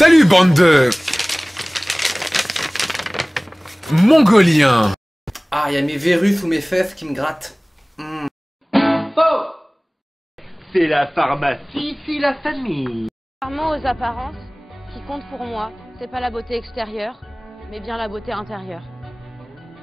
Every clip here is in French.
Salut bande de... Mongoliens Ah, il y a mes verrues sous mes fesses qui me grattent. Hmm. C'est la pharmacie, c'est la famille. Contrairement aux apparences, ce qui compte pour moi, c'est pas la beauté extérieure, mais bien la beauté intérieure.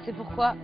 C'est pourquoi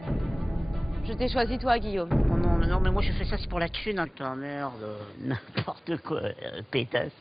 je t'ai choisi toi, Guillaume. Oh non, mais non, mais moi je fais ça, c'est pour la thune, hein, merde. N'importe quoi, euh, pétasse.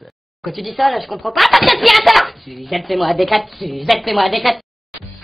Quand tu dis ça, là, je comprends pas parce que l'aspirateur Suzette, fais-moi des quatre, Suzette, fais-moi des quatre.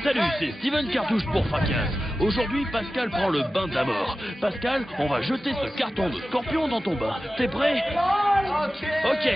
Salut, c'est Steven Cartouche pour Fracas. Aujourd'hui, Pascal prend le bain de la mort. Pascal, on va jeter ce carton de scorpion dans ton bain. T'es prêt? Ok.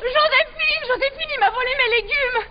Joséphine Joséphine, il m'a volé mes légumes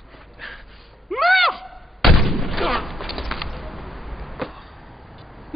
Non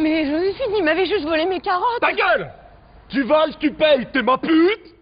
Mais Joséphine, il m'avait juste volé mes carottes. Ta gueule! Tu voles, tu payes, t'es ma pute!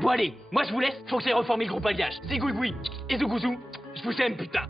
Bon allez, moi je vous laisse, faut que j'aille reformer le groupe alliage. C'est Gouigoui et Zougouzou, je vous aime putain